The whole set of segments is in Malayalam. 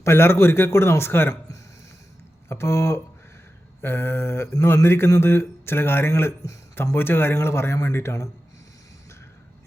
അപ്പോൾ എല്ലാവർക്കും ഒരിക്കൽ കൂടി നമസ്കാരം. അപ്പോൾ ഇന്ന് വന്നിരിക്കുന്നത് ചില കാര്യങ്ങൾ സംഭവിച്ച കാര്യങ്ങൾ പറയാൻ വേണ്ടിയിട്ടാണ്.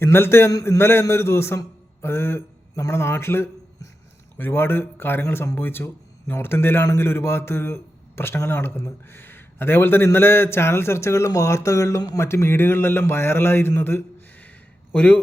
ഇന്നലത്തെ ഇന്നലെ എന്നൊരു ദിവസം അത് നമ്മുടെ നാട്ടിൽ ഒരുപാട് കാര്യങ്ങൾ സംഭവിച്ചു. നോർത്ത് ഇന്ത്യയിലാണെങ്കിൽ ഒരു ഭാഗത്ത് പ്രശ്നങ്ങൾ നടക്കുന്നത് അതേപോലെ തന്നെ ഇന്നലെ ചാനൽ ചർച്ചകളിലും വാർത്തകളിലും മറ്റ് മീഡിയകളിലെല്ലാം വൈറലായിരുന്നത് ഒരു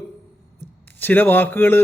ചില വാക്കുകൾ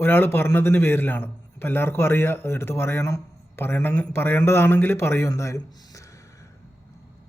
ഒരാൾ പറഞ്ഞതിന് പേരിലാണ്. അപ്പോൾ എല്ലാവർക്കും അറിയാം അത് എടുത്ത് പറയണം. പറയണ പറയേണ്ടതാണെങ്കിൽ പറയും എന്തായാലും.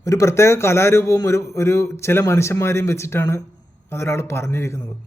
ഒരു പ്രത്യേക കലാരൂപവും ഒരു ഒരു ചില മനുഷ്യന്മാരെയും വെച്ചിട്ടാണ് അതൊരാൾ പറഞ്ഞിരിക്കുന്നത്.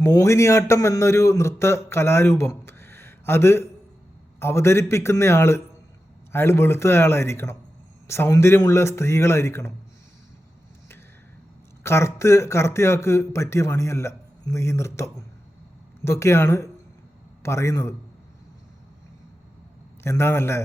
മോഹിനിയാട്ടം എന്നൊരു നൃത്ത കലാരൂപം അത് അവതരിപ്പിക്കുന്നയാൾ അയാൾ വെളുത്ത ആളായിരിക്കണം സൗന്ദര്യമുള്ള സ്ത്രീകളായിരിക്കണം. കറുത്ത് കറുത്തയാൾക്ക് പറ്റിയ പണിയല്ല ഈ നൃത്തം. ഇതൊക്കെയാണ് പറയുന്നത്. എന്താണല്ലേ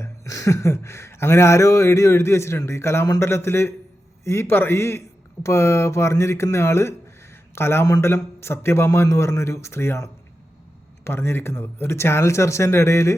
അങ്ങനെ ആരോ എഴുതി എഴുതി വെച്ചിട്ടുണ്ട്. ഈ കലാമണ്ഡലത്തിൽ ഈ പറ ഈ പറഞ്ഞിരിക്കുന്ന ആൾ കലാമണ്ഡലം സത്യഭാമ എന്ന് പറഞ്ഞൊരു സ്ത്രീയാണ് പറഞ്ഞിരിക്കുന്നത്. ഒരു ചാനൽ ചർച്ചേന്റെ ഇടയിൽ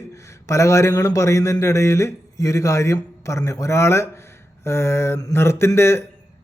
പല കാര്യങ്ങളും പറയുന്നതിന്റെ ഇടയിൽ ഈ ഒരു കാര്യം പറഞ്ഞു. ഒരാളെ നിറത്തിന്റെ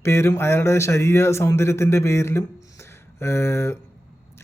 പേരും അയാളുടെ ശരീര സൗന്ദര്യത്തിന്റെ പേരിലും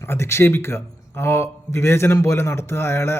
അധിക്ഷേപിക്കുക. ആ വിവേചനം പോലെ നടത്തുക അയാളെ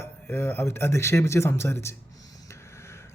അധിക്ഷേപിച്ച് സംസാരിച്ച്.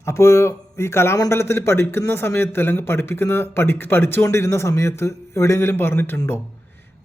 അപ്പോൾ ഈ കലാമണ്ഡലത്തിൽ പഠിക്കുന്ന സമയത്ത് അല്ലെങ്കിൽ പഠിപ്പിക്കുന്ന പഠി പഠിച്ചുകൊണ്ടിരുന്ന സമയത്ത് എവിടെയെങ്കിലും പറഞ്ഞിട്ടുണ്ടോ?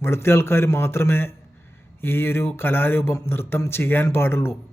വെളുത്ത ആൾക്കാർ മാത്രമേ ഈ ഒരു കലാരൂപം നൃത്തം ചെയ്യാൻ പാടുള്ളൂ.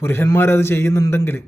പുരുഷന്മാരത് ചെയ്യുന്നുണ്ടെങ്കിൽ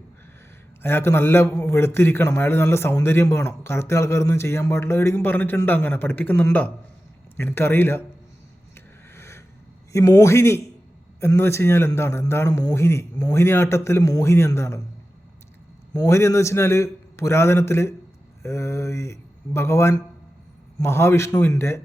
അയാൾക്ക് നല്ല വെളുത്തിരിക്കണം. അയാൾ നല്ല സൗന്ദര്യം വേണം. കറുത്ത ആൾക്കാരൊന്നും ചെയ്യാൻ പാടില്ല. എവിടെയെങ്കിലും പറഞ്ഞിട്ടുണ്ടോ അങ്ങനെ? പഠിപ്പിക്കുന്നുണ്ടോ? എനിക്കറിയില്ല. ഈ മോഹിനി എന്ന് വെച്ച് കഴിഞ്ഞാൽ എന്താണ്? എന്താണ് മോഹിനി? മോഹിനിയാട്ടത്തിൽ മോഹിനി എന്താണ്? മോഹിനി എന്ന് വെച്ച് പുരാതനത്തിൽ ഈ ഭഗവാൻ മഹാവിഷ്ണുവിന്റെ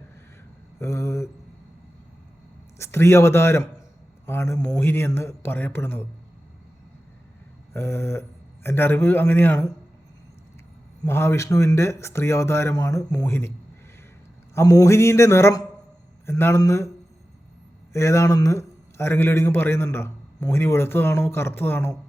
സ്ത്രീ അവതാരം ആണ് മോഹിനി എന്ന് പറയപ്പെടുന്നത്. എന്റെ അറിവ് അങ്ങനെയാണ്. മഹാവിഷ്ണുവിന്റെ സ്ത്രീ അവതാരമാണ് മോഹിനി. ആ മോഹിനീന്റെ നിറം എന്താണെന്ന് ഏതാണെന്ന് ആരെങ്കിലും എവിടെയെങ്കിലും പറയുന്നുണ്ടോ? മോഹിനി വെളുത്തതാണോ? കറുത്തതാണോ?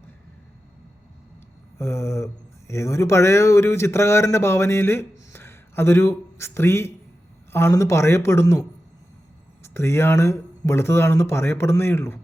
ഏതോ ഒരു പഴയ ഒരു ചിത്രകാരന്റെ ഭാവനയിൽ അതൊരു സ്ത്രീ ആണെന്ന് പറയപ്പെടുന്നു. സ്ത്രീയാണ് വെളുത്തതാണെന്ന് പറയപ്പെടുന്നേ ഉള്ളൂ.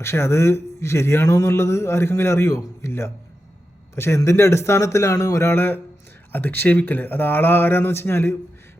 പക്ഷെ അത് ശരിയാണോ എന്നുള്ളത് ആർക്കെങ്കിലും അറിയോ? ഇല്ല. പക്ഷെ എന്തിന്റെ അടിസ്ഥാനത്തിലാണ് ഒരാളെ അധിക്ഷേപിക്കൽ അത് ആളാരാന്ന് വെച്ച് കഴിഞ്ഞാൽ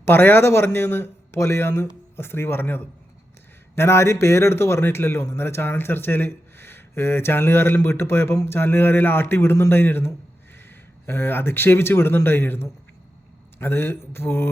പറയാതെ പറഞ്ഞെന്ന് പോലെയാന്ന് സ്ത്രീ പറഞ്ഞത്. ഞാൻ ആരെയും പേരെടുത്ത് പറഞ്ഞിട്ടില്ലല്ലോ. എന്ന്. ഇന്നലെ ചാനൽ ചർച്ചയിൽ ചാനലുകാരെല്ലാം വീട്ടിൽ പോയപ്പം ചാനലുകാരെല്ലാം ആട്ടി വിടുന്നുണ്ടായിരുന്നു അധിക്ഷേപിച്ച് വിടുന്നുണ്ടായിരുന്നു അത്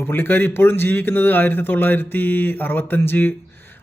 പുള്ളിക്കാരി ഇപ്പോഴും ജീവിക്കുന്നത് ആയിരത്തി തൊള്ളായിരത്തി അറുപത്തഞ്ച്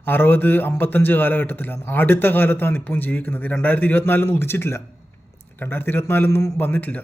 അറുപത് അമ്പത്തഞ്ച് കാലഘട്ടത്തിലാണ്. ആദ്യത്തെ കാലത്താണ് ഇപ്പോഴും ജീവിക്കുന്നത്. രണ്ടായിരത്തി ഇരുപത്തിനാലൊന്നും ഉദിച്ചിട്ടില്ല. രണ്ടായിരത്തി ഇരുപത്തിനാലൊന്നും വന്നിട്ടില്ല.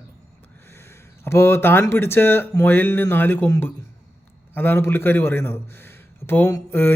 അപ്പോൾ താൻ പിടിച്ച മുയലിന് നാല് കൊമ്പ്. അതാണ് പുള്ളിക്കാരി പറയുന്നത്. അപ്പോൾ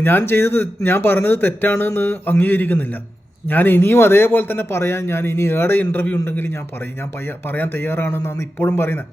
ഞാൻ ചെയ്തത് ഞാൻ പറഞ്ഞത് തെറ്റാണെന്ന് അംഗീകരിക്കുന്നില്ല. ഞാൻ ഇനിയും അതേപോലെ തന്നെ പറയാൻ ഞാൻ ഇനി ഏടെ ഇന്റർവ്യൂ ഉണ്ടെങ്കിൽ ഞാൻ പറയും. ഞാൻ പറയാൻ തയ്യാറാണെന്നാണ് ഇപ്പോഴും പറയുന്നത്.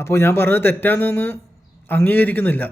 അപ്പോൾ ഞാൻ പറഞ്ഞത് തെറ്റാണെന്ന് അംഗീകരിക്കുന്നില്ല.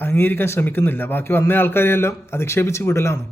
അംഗീകരിക്കാൻ ശ്രമിക്കുന്നില്ല. ബാക്കി വന്ന ആൾക്കാരെയെല്ലാം അധിക്ഷേപിച്ച് വിടലാണ്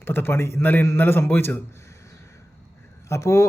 ഇപ്പോഴത്തെ പണി ഇന്നലെ ഇന്നലെ സംഭവിച്ചത്. അപ്പോൾ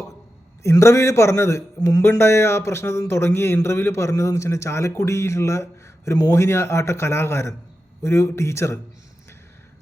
ഇന്റർവ്യൂവിൽ പറഞ്ഞത് മുമ്പുണ്ടായ ആ പ്രശ്നത്തിൽ തുടങ്ങിയ ഇന്റർവ്യൂവിൽ പറഞ്ഞതെന്ന് വെച്ചിട്ടുണ്ടെങ്കിൽ ചാലക്കുടിയിലുള്ള ഒരു മോഹിനി ആട്ട കലാകാരൻ. ഒരു ടീച്ചർ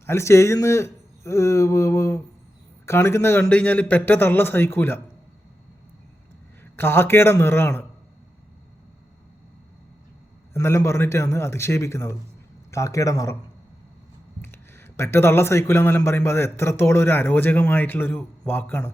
അതിൽ സ്റ്റേജിൽ നിന്ന് കാണിക്കുന്ന കണ്ടു കഴിഞ്ഞാൽ പെറ്റ തള്ള സഹിക്കൂല. കാക്കയുടെ നിറാണ്. എന്നെല്ലാം പറഞ്ഞിട്ടാണ് അധിക്ഷേപിക്കുന്നത്. കാക്കയുടെ നിറം. പെറ്റ തള്ള സഹിക്കൂല എന്നെല്ലാം പറയുമ്പോൾ അത് എത്രത്തോളം ഒരു അരോചകമായിട്ടുള്ളൊരു വാക്കാണ്.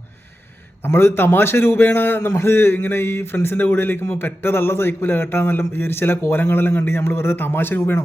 നമ്മൾ തമാശ രൂപേണ നമ്മൾ ഇങ്ങനെ ഈ ഫ്രണ്ട്സിന്റെ കൂടെ ഇരിക്കുമ്പോൾ പെറ്റ തള്ള സഹിക്കൂല കേട്ടാന്നെല്ലാം ഈ ഒരു ചില കോലങ്ങളെല്ലാം കണ്ട് നമ്മൾ വെറുതെ തമാശ രൂപേണ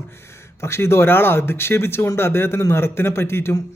പക്ഷേ ഇത് ഒരാൾ അധിക്ഷേപിച്ചുകൊണ്ട് അദ്ദേഹത്തിന്റെ നിറത്തിനെ പറ്റിയിട്ടും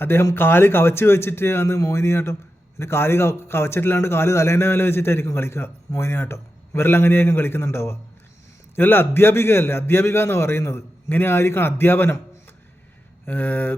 അദ്ദേഹം കാൽ കവച്ച് വെച്ചിട്ട് ആണ് മോഹിനിയാട്ടം പിന്നെ കാൽ കവ- കവച്ചിട്ടില്ലാണ്ട് കാൽ തലേന്റെ മേലെ വെച്ചിട്ടായിരിക്കും കളിക്കുക മോഹിനിയാട്ടം ഇവരെല്ലാം അങ്ങനെയായിരിക്കും കളിക്കുന്നുണ്ടാവുക. ഇതെല്ലാം അധ്യാപികയല്ലേ? അധ്യാപിക എന്ന് പറയുന്നത്. ഇങ്ങനെ ആയിരിക്കണം അധ്യാപനം.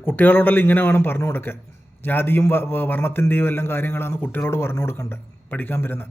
കുട്ടികളോടെല്ലാം ഇങ്ങനെ വേണം പറഞ്ഞു കൊടുക്കാൻ. ജാതിയും വർണത്തിന്റെയും എല്ലാം കാര്യങ്ങളാണ് കുട്ടികളോട് പറഞ്ഞു കൊടുക്കേണ്ടത് പഠിക്കാൻ വരുന്നത്.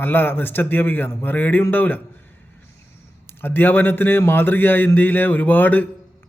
നല്ല ബെസ്റ്റ് അധ്യാപികയാണ്. വേറെ ഏടിയും ഉണ്ടാവില്ല. അധ്യാപനത്തിന് മാതൃകയായ ഇന്ത്യയിലെ ഒരുപാട്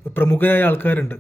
പ്രമുഖരായ ആൾക്കാരുണ്ട്.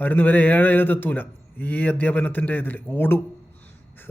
അവരൊന്നും ഏഴായിരത്തി എത്തൂല ഈ അധ്യാപനത്തിന്റെ ഇതിൽ ഓടും.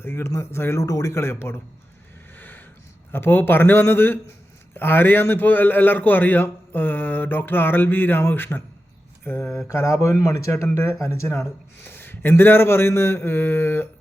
ഇവിടുന്ന് സൈഡിലോട്ട് ഓടിക്കളയപ്പാടും അപ്പോൾ പറഞ്ഞു വന്നത് ആരെയാന്ന് ഇപ്പോൾ എല്ലാവർക്കും അറിയാം. Doctor R L V Ramakrishnan. Kalabhavan മണിച്ചേട്ടന്റെ അനുജനാണ്. എന്തിനാണ് പറയുന്നത്?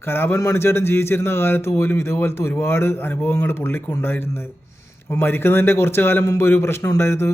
കലാഭവൻ മണിച്ചേട്ടൻ ജീവിച്ചിരുന്ന കാലത്ത് പോലും ഇതുപോലത്തെ ഒരുപാട് അനുഭവങ്ങൾ പുള്ളിക്ക് ഉണ്ടായിരുന്നത് അപ്പോൾ മരിക്കുന്നതിന്റെ കുറച്ച് കാലം മുമ്പ് ഒരു പ്രശ്നം ഉണ്ടായത്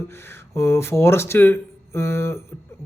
ഫോറസ്റ്റ്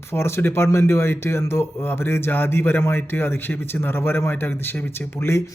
ഫോറസ്റ്റ് ഡിപ്പാർട്ട്മെന്റുമായിട്ട് എന്തോ അവർ ജാതിപരമായിട്ട് അധിക്ഷേപിച്ച് നിറപരമായിട്ട് അധിക്ഷേപിച്ച് പുള്ളി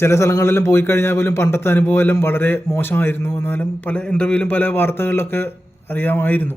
ചില സ്ഥലങ്ങളിലും പോയി കഴിഞ്ഞാൽ പോലും പണ്ടത്തെ അനുഭവം എല്ലാം വളരെ മോശമായിരുന്നു എന്നാലും പല ഇന്റർവ്യൂവിലും പല വാർത്തകളിലൊക്കെ അറിയാമായിരുന്നു.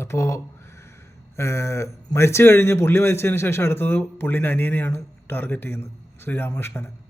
അപ്പോൾ മരിച്ചു കഴിഞ്ഞ് പുള്ളി മരിച്ചതിന് ശേഷം അടുത്തത് പുള്ളിന്റെ അനിയനെയാണ് ടാർഗറ്റ് ചെയ്യുന്നത് ശ്രീരാമകൃഷ്ണനെ.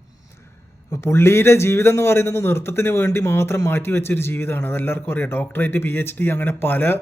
പുള്ളിയുടെ ജീവിതം എന്ന് പറയുന്നത് നൃത്തത്തിന് വേണ്ടി മാത്രം മാറ്റി വെച്ചൊരു ജീവിതമാണ്. അതെല്ലാവർക്കും അറിയാം. ഡോക്ടറേറ്റ് പി എച്ച് ഡി അങ്ങനെ പല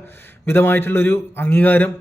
വിധമായിട്ടുള്ളൊരു അംഗീകാരം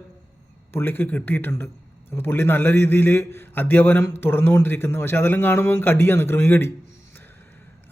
പുള്ളിക്ക് കിട്ടിയിട്ടുണ്ട്. അപ്പോൾ പുള്ളി നല്ല രീതിയിൽ അധ്യാപനം തുടർന്നുകൊണ്ടിരിക്കുന്നു. പക്ഷെ അതെല്ലാം കാണുമ്പോൾ കടിയാണ് കൃമികടി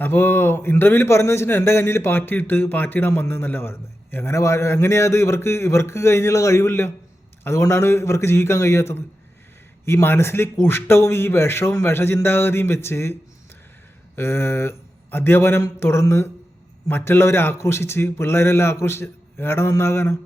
അപ്പോൾ ഇന്റർവ്യൂവിൽ പറഞ്ഞു വെച്ചിട്ടുണ്ടെങ്കിൽ എന്റെ കയ്യിൽ പാറ്റിയിട്ട് പാറ്റിയിടാൻ വന്നു എന്നല്ല പറയുന്നത്. എങ്ങനെ എങ്ങനെയാത് ഇവർക്ക് ഇവർക്ക് കഴിഞ്ഞുള്ള കഴിവില്ല. അതുകൊണ്ടാണ് ഇവർക്ക് ജീവിക്കാൻ കഴിയാത്തത്. ഈ മനസ്സിൽ കുഷ്ടവും ഈ വിഷവും വിഷചിന്താഗതിയും വെച്ച് അധ്യാപനം തുടർന്ന് മറ്റുള്ളവരെ ആക്രോശിച്ച് പിള്ളേരെല്ലാം ആക്രോശിച്ച് ഏടെ നന്നാകാനോ?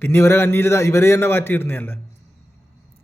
പിന്നെ ഇവരെ കഞ്ഞിയിൽ ഇവരെ തന്നെ മാറ്റിയിടുന്നതല്ല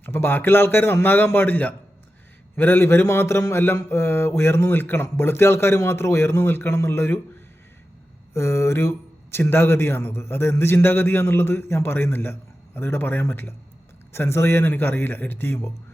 അപ്പം ബാക്കിയുള്ള ആൾക്കാർ നന്നാകാൻ പാടില്ല. ഇവരെല്ലാം ഇവർ മാത്രം എല്ലാം ഉയർന്നു നിൽക്കണം. വെളുത്ത ആൾക്കാർ മാത്രം ഉയർന്നു നിൽക്കണം എന്നുള്ളൊരു ഒരു ചിന്താഗതിയാണത്. അത് എന്ത് ചിന്താഗതിയാണെന്നുള്ളത് ഞാൻ പറയുന്നില്ല. അതിവിടെ പറയാൻ പറ്റില്ല. സെൻസർ ചെയ്യാൻ എനിക്കറിയില്ല എഡിറ്റ് ചെയ്യുമ്പോൾ.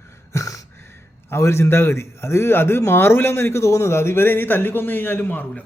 ആ ഒരു ചിന്താഗതി. അത് അത് മാറൂല എന്ന് എനിക്ക് തോന്നുന്നത്. അത് ഇവരെ ഇനി തല്ലിക്കൊന്നു കഴിഞ്ഞാലും മാറൂല.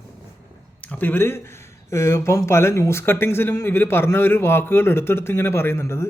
അപ്പോൾ ഇവർ ഇപ്പം പല ന്യൂസ് കട്ടിങ്സിലും ഇവർ പറഞ്ഞ ഒരു വാക്കുകൾ എടുത്തെടുത്ത് ഇങ്ങനെ പറയുന്നുണ്ട്. അത്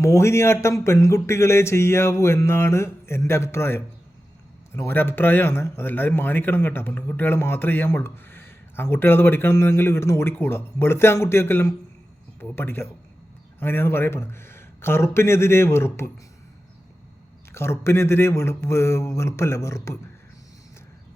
മോഹിനിയാട്ടം പെൺകുട്ടികളെ ചെയ്യാവൂ എന്നാണ് എന്റെ അഭിപ്രായം. ഒരഭിപ്രായമാണ്. അതെല്ലാവരും മാനിക്കണം കേട്ടോ. പെൺകുട്ടികൾ മാത്രമേ ചെയ്യാൻ പാടുള്ളൂ. ആൺകുട്ടികൾ അത് പഠിക്കണം എന്നുണ്ടെങ്കിൽ ഇവിടുന്ന് ഓടിക്കൂടാ. വെളുത്ത ആൺകുട്ടികൾക്കെല്ലാം പഠിക്കാം. അങ്ങനെയാണ് പറയപ്പെടുന്നത്. കറുപ്പിനെതിരെ വെറുപ്പ്. കറുപ്പിനെതിരെ വെളു വെളുപ്പല്ല വെറുപ്പ്.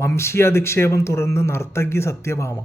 വംശീയാധിക്ഷേപം തുറന്ന് നർത്തകി സത്യഭാമ.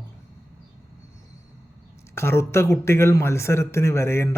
കറുത്ത കുട്ടികൾ മത്സരത്തിന് വരേണ്ട.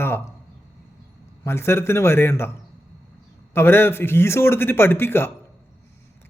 മത്സരത്തിന് വരേണ്ട. അവരെ ഫീസ് കൊടുത്തിട്ട് പഠിപ്പിക്കുക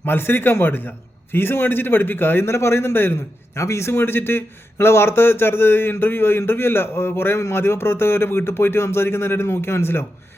മത്സരിക്കാൻ പാടില്ല. ഫീസ് മേടിച്ചിട്ട് പഠിപ്പിക്കുക ഇന്നലെ പറയുന്നുണ്ടായിരുന്നു. ഞാൻ ഫീസ് മേടിച്ചിട്ട് നിങ്ങളെ വാർത്ത ചർച്ച ഇന്റർവ്യൂ ഇന്റർവ്യൂ അല്ല കുറേ മാധ്യമപ്രവർത്തകരുടെ വീട്ടിൽ പോയിട്ട് സംസാരിക്കുന്നതിനായിട്ട് നോക്കിയാൽ മനസ്സിലാവും.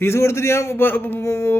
ഫീസ് കൊടുത്തിട്ട് ഞാൻ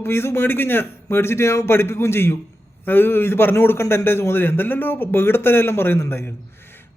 ഫീസ് മേടിക്കും ഞാൻ. മേടിച്ചിട്ട് ഞാൻ പഠിപ്പിക്കുകയും ചെയ്യും. അത് ഇത് പറഞ്ഞു കൊടുക്കേണ്ട എന്റെ ചുമതല. എന്തെല്ലോ ബീടത്തലെല്ലാം പറയുന്നുണ്ടായിരുന്നു.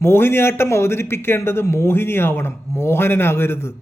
മോഹിനിയാട്ടം അവതരിപ്പിക്കേണ്ടത് മോഹിനിയാവണം. മോഹനനാകരുത്.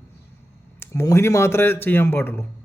മോഹിനി മാത്രമേ ചെയ്യാൻ പാടുള്ളൂ.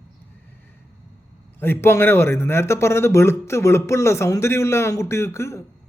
ഇപ്പോൾ അങ്ങനെ പറയുന്നു. നേരത്തെ പറഞ്ഞത് വെളുത്ത് വെളുപ്പുള്ള സൗന്ദര്യമുള്ള ആൺകുട്ടികൾക്ക്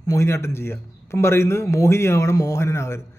മോഹിനിയാട്ടം ചെയ്യാം. ഇപ്പം പറയുന്നത് മോഹിനിയാവണം മോഹനനാകരുത്.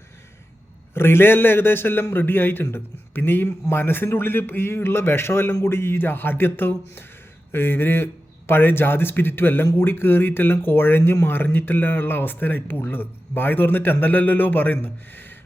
റിലേ എല്ലാം ഏകദേശം എല്ലാം റെഡി ആയിട്ടുണ്ട്. പിന്നെ ഈ മനസ്സിന്റെ ഉള്ളിൽ ഈ ഉള്ള വിഷമെല്ലാം കൂടി ഈ ആദ്യത്തെ ഇവർ പഴയ ജാതി സ്പിരിറ്റും എല്ലാം കൂടി കയറിയിട്ടെല്ലാം കുഴഞ്ഞ് മറിഞ്ഞിട്ടെല്ലാം ഉള്ള അവസ്ഥയിലാണ് ഇപ്പോൾ ഉള്ളത്. ബായ് തുറന്നിട്ട് എന്തല്ലല്ലോ പറയുന്നത്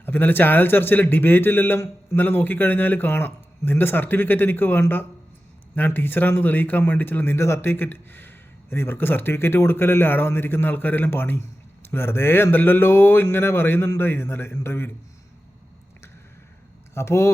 അപ്പോൾ ഇന്നലെ ചാനൽ ചർച്ചയിലെ ഡിബേറ്റിലെല്ലാം ഇന്നലെ നോക്കിക്കഴിഞ്ഞാൽ കാണാം. നിന്റെ സർട്ടിഫിക്കറ്റ് എനിക്ക് വേണ്ട. ഞാൻ ടീച്ചറാണെന്ന് തെളിയിക്കാൻ വേണ്ടിയിട്ടുള്ള നിന്റെ സർട്ടിഫിക്കറ്റ്. ഇവർക്ക് സർട്ടിഫിക്കറ്റ് കൊടുക്കലല്ലേ ആടെ വന്നിരിക്കുന്ന ആൾക്കാരെല്ലാം പണി. വെറുതെ എന്തല്ലല്ലോ ഇങ്ങനെ പറയുന്നുണ്ടായി ഇന്നലെ ഇന്റർവ്യൂവിൽ അപ്പോൾ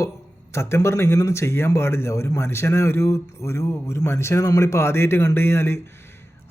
സത്യം പറഞ്ഞാൽ ഇങ്ങനെയൊന്നും ചെയ്യാൻ പാടില്ല. ഒരു മനുഷ്യനെ ഒരു ഒരു ഒരു മനുഷ്യനെ നമ്മളിപ്പോൾ ആദ്യമായിട്ട് കണ്ടു കഴിഞ്ഞാൽ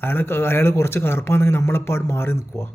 അയാളെ അയാൾ കുറച്ച് കറുപ്പാണെങ്കിൽ നമ്മളെപ്പാട് മാറി നിൽക്കുക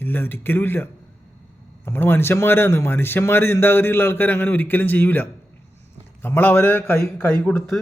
ഇല്ല ഒരിക്കലും ഇല്ല. നമ്മൾ മനുഷ്യന്മാരാണ്. മനുഷ്യന്മാർ ചിന്താഗതിയുള്ള ആൾക്കാർ അങ്ങനെ ഒരിക്കലും ചെയ്യില്ല നമ്മളവരെ അവരെ കൈ കൈ കൊടുത്ത്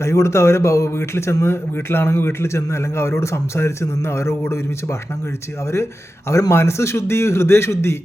കൈ കൊടുത്ത് അവരെ വീട്ടിൽ ചെന്ന് വീട്ടിലാണെങ്കിൽ വീട്ടിൽ ചെന്ന് അല്ലെങ്കിൽ അവരോട് സംസാരിച്ച് നിന്ന് അവരോട് കൂടെ ഒരുമിച്ച് ഭക്ഷണം കഴിച്ച് അവർ അവർ മനസ്സ് ശുദ്ധി ഹൃദയശുദ്ധി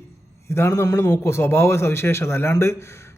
ഇതാണ് നമ്മൾ നോക്കുക. സ്വഭാവ സവിശേഷത. അല്ലാണ്ട്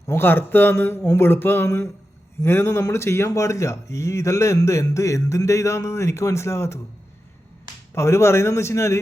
നമുക്ക് അർത്ഥമാണ് ഓൻ വെളുപ്പമാണ്. ഇങ്ങനെയൊന്നും നമ്മൾ ചെയ്യാൻ പാടില്ല. ഈ ഇതെല്ലാം എന്ത് എന്ത് എന്തിന്റെ ഇതാണെന്ന് എനിക്ക് മനസ്സിലാകാത്തത്. അപ്പം അവർ പറയുന്നതെന്ന് വെച്ച് കഴിഞ്ഞാൽ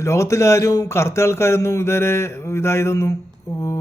ലോകത്തിലാരും കറുത്ത ആൾക്കാരൊന്നും ഇതുവരെ ഇതായതൊന്നും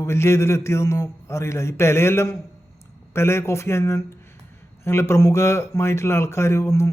വലിയ ഇതിൽ എത്തിയതൊന്നും അറിയില്ല. ഈ പെലയെല്ലാം പെലെ കോഫി അന്നൻ അങ്ങനെ പ്രമുഖമായിട്ടുള്ള ആൾക്കാർ ഒന്നും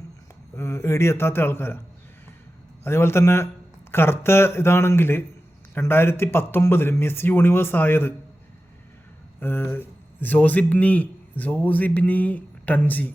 ഏടിയെത്താത്ത ആൾക്കാരാണ് അതേപോലെ തന്നെ കറുത്ത ഇതാണെങ്കിൽ രണ്ടായിരത്തി പത്തൊമ്പതിൽ മിസ് യൂണിവേഴ്സ് ആയത് ജോസിബ്നി ജോസിബ്നി ടൺജി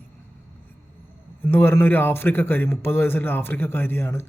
എന്ന് പറഞ്ഞ ഒരു ആഫ്രിക്കക്കാരി മുപ്പത് വയസ്സുള്ള ആഫ്രിക്കക്കാരിയാണ്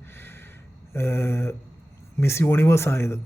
മിസ് യൂണിവേഴ്സ് ആയത്.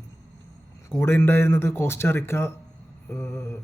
കൂടെ ഉണ്ടായിരുന്നത് കോസ്റ്റാറിക്ക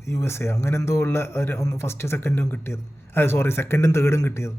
യു എസ് എ. അങ്ങനെ എന്തോ ഉള്ള ഒരു ഒന്ന് ഫസ്റ്റ് സെക്കൻഡും കിട്ടിയത്. അതെ സോറി സെക്കൻഡും തേർഡും കിട്ടിയത്.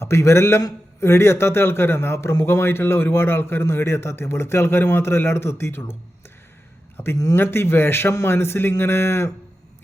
അപ്പോൾ ഇവരെല്ലാം നേടി എത്താത്ത ആൾക്കാരാണ്. ആ പ്രമുഖമായിട്ടുള്ള ഒരുപാട് ആൾക്കാർ നേടി എത്താത്ത വെളുത്ത ആൾക്കാർ മാത്രമേ എല്ലായിടത്തും എത്തിയിട്ടുള്ളൂ. അപ്പം ഇങ്ങനത്തെ ഈ വിഷം മനസ്സിലിങ്ങനെ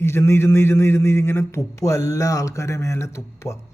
ഇരുന്ന് ഇരുന്ന് ഇരുന്ന് ഇരുന്ന് ഇങ്ങനെ തുപ്പുക എല്ലാ ആൾക്കാരെ മേലെ തുപ്പുക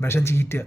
വിഷം ചീറ്റുക.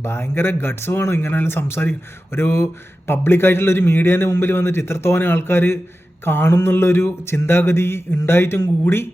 ഭയങ്കര ഗഡ്സ് വേണം ഇങ്ങനെയെല്ലാം സംസാരിക്കും. ഒരു പബ്ലിക്കായിട്ടുള്ള ഒരു മീഡിയേന്റെ മുമ്പിൽ വന്നിട്ട് ഇത്രത്തോനെ ആൾക്കാർ കാണുന്നുള്ളൊരു ചിന്താഗതി ഉണ്ടായിട്ടും കൂടി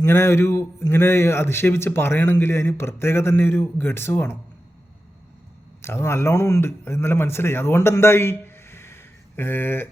ഇങ്ങനെ ഒരു ഇങ്ങനെ അധിക്ഷേപിച്ച് പറയണമെങ്കിൽ അതിന് പ്രത്യേക തന്നെ ഒരു ഗഡ്സ് വേണം. അത് നല്ലോണം ഉണ്ട്. അത് ഇന്നലെ മനസ്സിലായി. അതുകൊണ്ട് എന്തായി?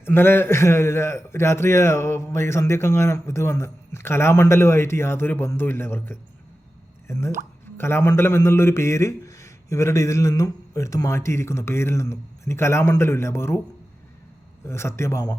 ഇന്നലെ രാത്രി സന്ധ്യക്കങ്ങാനം ഇത് വന്ന് കലാമണ്ഡലമായിട്ട് യാതൊരു ബന്ധവുമില്ല ഇവർക്ക്. എന്ന് കലാമണ്ഡലം എന്നുള്ളൊരു പേര് ഇവരുടെ ഇതിൽ നിന്നും എടുത്ത് മാറ്റിയിരിക്കുന്നു പേരിൽ നിന്നും. ഇനി കലാമണ്ഡലമില്ല. ഏഹ് സത്യഭാമ.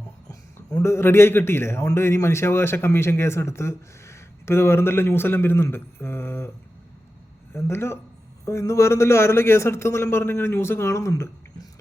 അതുകൊണ്ട് റെഡിയായി കിട്ടിയില്ലേ? അതുകൊണ്ട് ഇനി മനുഷ്യാവകാശ കമ്മീഷൻ കേസ് എടുത്ത് ഇപ്പോൾ ഇത് വേറെ എന്തെല്ലാം ന്യൂസെല്ലാം വരുന്നുണ്ട്. എന്തെല്ലാം ഇന്ന് വേറെ എന്തെല്ലോ ആരെല്ലാം കേസ് എടുത്തെന്നെല്ലാം പറഞ്ഞ് ഇങ്ങനെ ന്യൂസ് കാണുന്നുണ്ട്.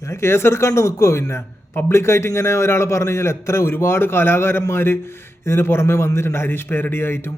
ഞാൻ കേസെടുക്കാണ്ട് നിൽക്കുമോ പിന്നെ? പബ്ലിക്കായിട്ട് ഇങ്ങനെ ഒരാളെ പറഞ്ഞു കഴിഞ്ഞാൽ എത്ര ഒരുപാട് കലാകാരന്മാർ ഇതിന് പുറമെ വന്നിട്ടുണ്ട്. ഹരീഷ് പേരടി ആയിട്ടും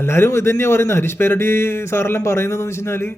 എല്ലാവരും ഇത് തന്നെയാണ് പറയുന്നത്. ഹരീഷ് പേരടി സാറെല്ലാം പറയുന്നതെന്ന് വെച്ച് കഴിഞ്ഞാൽ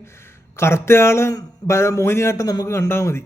കറുത്തയാളെ മോഹിനിയാട്ടം നമുക്ക് കണ്ടാൽ മതി.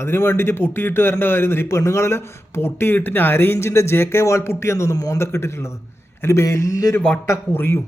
അതിന് വേണ്ടിയിട്ട് പൊട്ടിയിട്ട് വരേണ്ട കാര്യമൊന്നുമില്ല. ഈ പെണ്ണുങ്ങളെല്ലാം പൊട്ടിയിട്ട് അരയിഞ്ചിന്റെ ജെ കെ വാൾ പൊട്ടിയാന്ന് തോന്നുന്നു മോന്തൊക്കെ ഇട്ടിട്ടുള്ളത് അതിൽ വലിയൊരു വട്ട കുറിയും.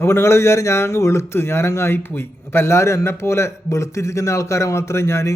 അപ്പോൾ നിങ്ങൾ വിചാരം ഞാൻ അങ്ങ് വെളുത്ത് ഞാനങ്ങ് ആയിപ്പോയി. അപ്പോൾ എല്ലാവരും എന്നെപ്പോലെ വെളുത്തിരിക്കുന്ന ആൾക്കാരെ മാത്രമേ ഞാൻ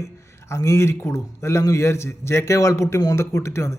അംഗീകരിക്കുള്ളൂ. ഇതെല്ലാം അങ്ങ് വിചാരിച്ച്. ജെ കെ വാൾപുട്ടി മോന്തൊക്കെ കൂട്ടിട്ട് വന്ന്.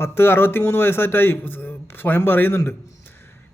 പത്ത് അറുപത്തി മൂന്ന് വയസ്സായിട്ടായി സ്വയം പറയുന്നുണ്ട്.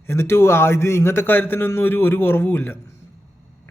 എന്നിട്ട് ഇത് ഇങ്ങനത്തെ കാര്യത്തിനൊന്നും ഒരു ഒരു കുറവുമില്ല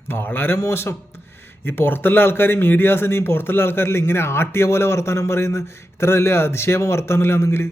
വളരെ മോശം. ഈ പുറത്തുള്ള ആൾക്കാരെയും മീഡിയാസിനെയും പുറത്തുള്ള ആൾക്കാരിൽ ഇങ്ങനെ ആട്ടിയ പോലെ വർത്തമാനം പറയുന്ന ഇത്ര വലിയ അതിശേപം വർത്താനമില്ലാന്നെങ്കിൽ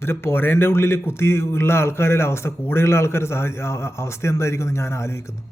ഇവരെ പുരേന്റെ ഉള്ളിൽ കുത്തി ഉള്ള ആൾക്കാരുടെ അവസ്ഥ കൂടെയുള്ള ആൾക്കാരുടെ അവസ്ഥ എന്തായിരിക്കും എന്ന് ഞാൻ ആലോചിക്കുന്നു.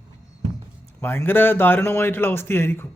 ഭയങ്കര ദാരുണമായിട്ടുള്ള അവസ്ഥയായിരിക്കും.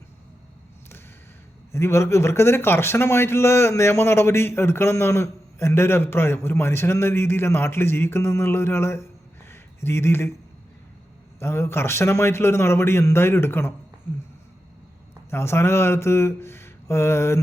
ഇനി ഇവർക്ക് ഇവർക്കെതിരെ കർശനമായിട്ടുള്ള നിയമ നടപടി എടുക്കണം എന്നാണ് എന്റെ ഒരു അഭിപ്രായം. ഒരു മനുഷ്യനെന്ന രീതിയിൽ നാട്ടിൽ ജീവിക്കുന്നതെന്നുള്ള ഒരാളെ രീതിയിൽ കർശനമായിട്ടുള്ള ഒരു നടപടി എന്തായാലും എടുക്കണം. അവസാന കാലത്ത്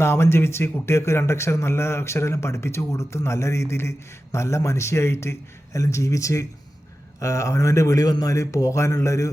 നാമം ജപിച്ച് കുട്ടികൾക്ക് രണ്ടക്ഷരം നല്ല അക്ഷരമെല്ലാം പഠിപ്പിച്ചു കൊടുത്ത് നല്ല രീതിയിൽ നല്ല മനുഷ്യയായിട്ട് എല്ലാം ജീവിച്ച് അവനവന്റെ വിളി വന്നാൽ പോകാനുള്ളൊരു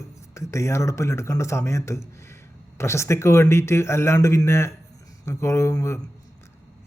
തയ്യാറെടുപ്പിൽ എടുക്കേണ്ട സമയത്ത് പ്രശസ്തിക്ക് വേണ്ടിയിട്ട് അല്ലാണ്ട് പിന്നെ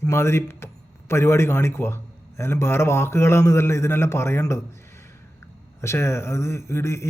ഇമാതിരി പരിപാടി കാണിക്കുക. അതെല്ലാം വേറെ വാക്കുകളാണ് ഇതെല്ലാം ഇതിനെല്ലാം പറയേണ്ടത്. പക്ഷേ അത്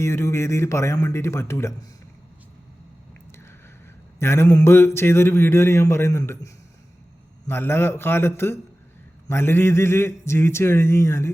ഈ ഒരു വേദിയിൽ പറയാൻ വേണ്ടിയിട്ട് പറ്റൂല. ഞാൻ മുമ്പ് ചെയ്തൊരു വീഡിയോയിൽ ഞാൻ പറയുന്നുണ്ട്. നല്ല കാലത്ത് നല്ല രീതിയിൽ ജീവിച്ചു കഴിഞ്ഞ് കഴിഞ്ഞാൽ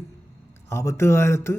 ആപത്ത് കാലത്ത്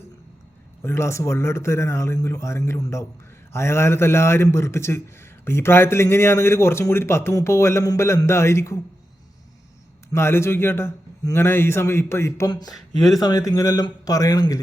ഒരു ഗ്ലാസ് വെള്ളം എടുത്ത് തരാൻ ആരെങ്കിലും ആരെങ്കിലും ഉണ്ടാവും. ആയ കാലത്ത് എല്ലാവരും വെറുപ്പിച്ച്. ഈ പ്രായത്തിൽ ഇങ്ങനെയാണെങ്കിൽ കുറച്ചും കൂടി പത്ത് മുപ്പത് കൊല്ലം മുമ്പെല്ലാം എന്തായിരിക്കും? ഒന്ന് ആലോചിച്ച് നോക്കിയാട്ടെ ഇങ്ങനെ ഈ സമയം ഇപ്പം ഇപ്പം ഈ ഒരു സമയത്ത് ഇങ്ങനെയെല്ലാം പറയണമെങ്കിൽ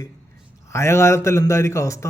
ആയ കാലത്തെല്ലാം എന്തായിരിക്കും അവസ്ഥ?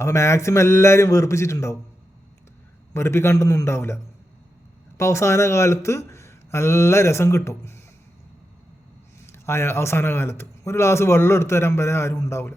അപ്പോൾ മാക്സിമം എല്ലാവരും വെറുപ്പിച്ചിട്ടുണ്ടാവും. വെറുപ്പിക്കാണ്ടൊന്നും ഉണ്ടാവില്ല അപ്പോൾ അവസാന കാലത്ത് നല്ല രസം കിട്ടും. ആ അവസാന കാലത്ത്. ഒരു ഗ്ലാസ് വെള്ളം എടുത്തു തരാൻ വരെ ആരും ഉണ്ടാവില്ല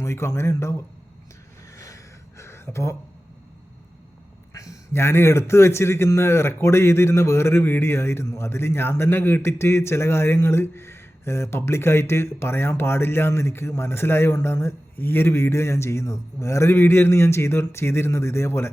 നോക്കും അങ്ങനെ ഉണ്ടാവുക. അപ്പോൾ ഞാൻ എടുത്തു വെച്ചിരിക്കുന്ന റെക്കോർഡ് ചെയ്തിരുന്ന വേറൊരു വീഡിയോ ആയിരുന്നു. അതിൽ ഞാൻ തന്നെ കേട്ടിട്ട് ചില കാര്യങ്ങൾ പബ്ലിക്കായിട്ട് പറയാൻ പാടില്ല എന്ന് എനിക്ക് മനസ്സിലായതുകൊണ്ടാണ് ഈ ഒരു വീഡിയോ ഞാൻ ചെയ്യുന്നത്. വേറൊരു വീഡിയോ ആയിരുന്നു ഞാൻ ചെയ്തു ചെയ്തിരുന്നത് ഇതേപോലെ.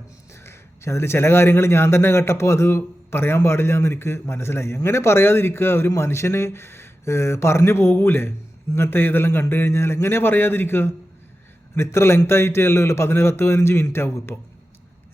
പക്ഷെ അതിൽ ചില കാര്യങ്ങൾ ഞാൻ തന്നെ കേട്ടപ്പോൾ അത് പറയാൻ പാടില്ല എന്ന് എനിക്ക് മനസ്സിലായി. എങ്ങനെ പറയാതിരിക്കുക ഒരു മനുഷ്യന് പറഞ്ഞു പോകൂലേ? ഇങ്ങനത്തെ ഇതെല്ലാം കണ്ടു കഴിഞ്ഞാൽ എങ്ങനെയാണ് പറയാതിരിക്കുക? ഇത്ര ലെങ്ത് ആയിട്ട് അല്ലല്ലോ പതിനഞ്ച് പത്ത് പതിനഞ്ച് മിനിറ്റ് ആവും ഇപ്പോൾ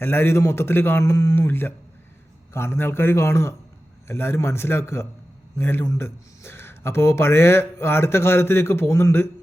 എല്ലാവരും ഇത് മൊത്തത്തിൽ കാണണമെന്നൊന്നുമില്ല കാണുന്ന ആൾക്കാർ കാണുക എല്ലാവരും മനസ്സിലാക്കുക. ഇങ്ങനെയെല്ലാം ഉണ്ട്. അപ്പോൾ പഴയ അടുത്ത കാലത്തിലേക്ക് പോകുന്നുണ്ട്.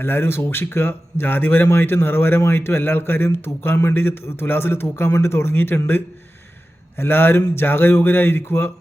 എല്ലാവരും സൂക്ഷിക്കുക. ജാതിപരമായിട്ടും നിറപരമായിട്ടും എല്ലാ ആൾക്കാരും തൂക്കാൻ വേണ്ടി തുലാസിൽ തൂക്കാൻ വേണ്ടി തുടങ്ങിയിട്ടുണ്ട്. എല്ലാവരും ജാഗരൂകരായിരിക്കുക.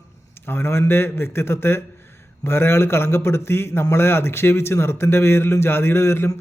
അവനവന്റെ വ്യക്തിത്വത്തെ വേറെ ആൾ കളങ്കപ്പെടുത്തി നമ്മളെ അധിക്ഷേപിച്ച് നിറത്തിന്റെ പേരിലും ജാതിയുടെ പേരിലും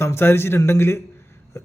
സംസാരിച്ചിട്ടുണ്ടെങ്കിൽ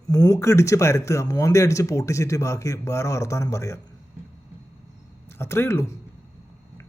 മൂക്കിടിച്ച് പരത്തുക മോന്തി അടിച്ച് പൊട്ടിച്ചിട്ട് ബാക്കി വേറെ വർത്താനം പറയാം. അത്രയേ ഉള്ളൂ.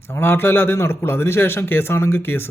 നമ്മളെ നാട്ടിലെല്ലാം അതേ നടക്കുള്ളൂ. അതിനുശേഷം കേസാണെങ്കിൽ കേസ്.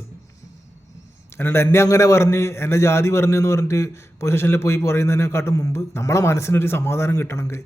അല്ലാണ്ട് എന്നെ അങ്ങനെ പറഞ്ഞ് എന്നെ ജാതി പറഞ്ഞു എന്ന് പറഞ്ഞിട്ട് പൊസിഷനിൽ പോയി പറയുന്നതിനെക്കാട്ടും മുമ്പ് നമ്മളെ മനസ്സിനൊരു സമാധാനം കിട്ടണമെങ്കിൽ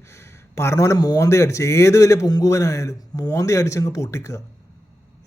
പറഞ്ഞവനെ മോന്തി അടിച്ച് ഏത് വലിയ പൊങ്കുവനായാലും മോന്തി അടിച്ചങ്ങ് പൊട്ടിക്കുക.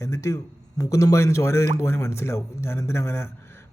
എന്നിട്ട് മുക്കുന്നും പോയിന്ന് ചോര വരുമ്പോൾ അവന് മനസ്സിലാവും. ഞാൻ എന്തിനങ്ങനെ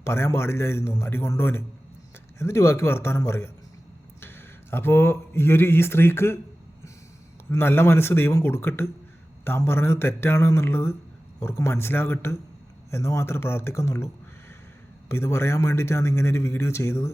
പറയാൻ പാടില്ലായിരുന്നു അടി കൊണ്ടോന്. എന്നിട്ട് ബാക്കി വർത്തമാനം പറയുക അപ്പോൾ ഈ ഒരു ഈ സ്ത്രീക്ക് നല്ല മനസ്സ് ദൈവം കൊടുക്കട്ട് താൻ പറഞ്ഞത് തെറ്റാണ് എന്നുള്ളത് അവർക്ക് മനസ്സിലാകട്ട് എന്ന് മാത്രമേ പ്രാർത്ഥിക്കുന്നുള്ളൂ. അപ്പോൾ ഇത് പറയാൻ വേണ്ടിയിട്ടാണ് ഇങ്ങനെ ഒരു വീഡിയോ ചെയ്തത്.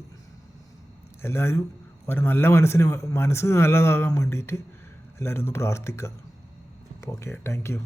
എല്ലാവരും ഒരു നല്ല മനസ്സിന് മനസ്സ് നല്ലതാകാൻ വേണ്ടിയിട്ട് എല്ലാവരും ഒന്ന് പ്രാർത്ഥിക്കുക. അപ്പോൾ ഓക്കെ താങ്ക് യു